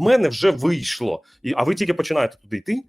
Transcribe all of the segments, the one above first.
мене вже вийшло. І, а ви тільки починаєте туди йти,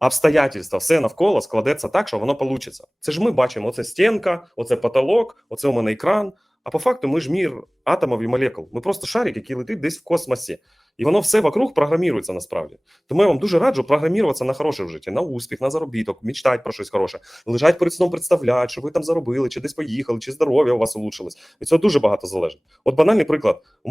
обстоятельства, все навколо складеться так, що воно вийде. Це ж ми бачимо: оце стінка, оце потолок, оце у мене екран. А по факту ми ж мір атомів і молекул. Ми просто шарик, який летить десь в космосі. І воно все вокруг програмірується насправді. Тому я вам дуже раджу програміруватися на хороше в житті, на успіх, на заробіток, мечтати про щось хороше, лежать перед сном, представляти, що ви там заробили, чи десь поїхали, чи здоров'я у вас улучшилось. Від цього дуже багато залежить. От банальний приклад: у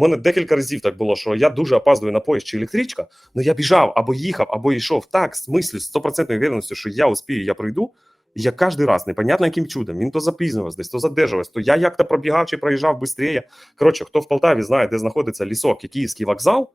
мене декілька разів так було, що я дуже опаздую на поїзд чи електричка, але я біжав або їхав, або йшов так, з мислю, з стопроцентною впевненістю, що я успію, я пройду. І я кожен раз, непонятно яким чудом, він то запізнювався, десь то задержувався, то я як-то пробігав чи проїжджав швидше. Коротше, хто в Полтаві знає, де знаходиться лісок і Київський вокзал,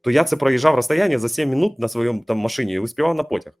то я це проїжджав розстояння за 7 минут на своєму там машині і успівав на потяг.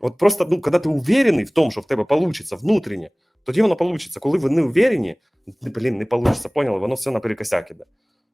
От просто, ну, коли ти уверений в тому, що в тебе вийде внутрішнє, тоді воно вийде. Коли ви не уверені, блін, не вийде, поняли, воно все наперекосяк іде.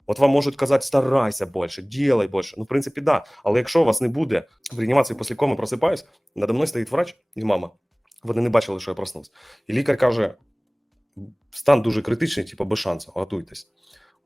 От вам можуть казати, старайся більше, ділай більше. Ну, в принципі, да. Але якщо у вас не буде в реанімації після коми просипаюсь, надо мною стоїть врач і мама. Вони не бачили, що я проснувся. І лікар каже: стан дуже критичний, типу, без шансу, готуйтесь.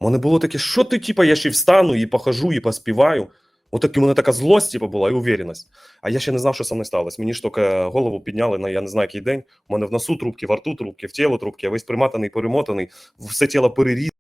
У мене було таке, що ти, типу, я ще встану і похожу, і поспіваю. Отак у мене така злость, типу, була і уверенность. А я ще не знав, що со мною сталося. Мені ж тільки голову підняли на я не знаю який день. У мене в носу трубки, в рту трубки, в тіло трубки, я весь приматаний, перемотаний, все тіло перерізано.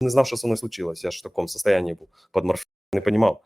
Не знав, що со мною случилось. Я ж в такому стані був під морфіном, не розумів.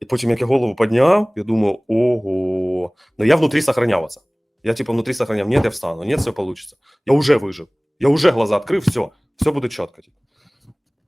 І потім, як я голову підняв, я думаю, ого. Ну я внутрі сохранявся. Я типа внутри сохранял, нет, я встану, нет, все получится. Я уже выжил. Я уже глаза открив, все, все буде чітко.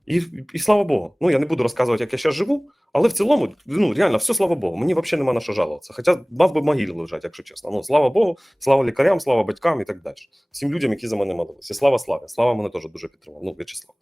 І, і слава Богу. Ну, я не буду розказувати, як я зараз живу, але в цілому, ну, реально, все слава Богу. Мені взагалі нема на що жалуватися. Хоча мав би могилі лежати, якщо чесно. Ну, слава Богу, слава лікарям, слава батькам і так далі. Всім людям, які за мене молилися. І слава славі. Слава мене теж дуже підтримав. Ну, В'ячеслав.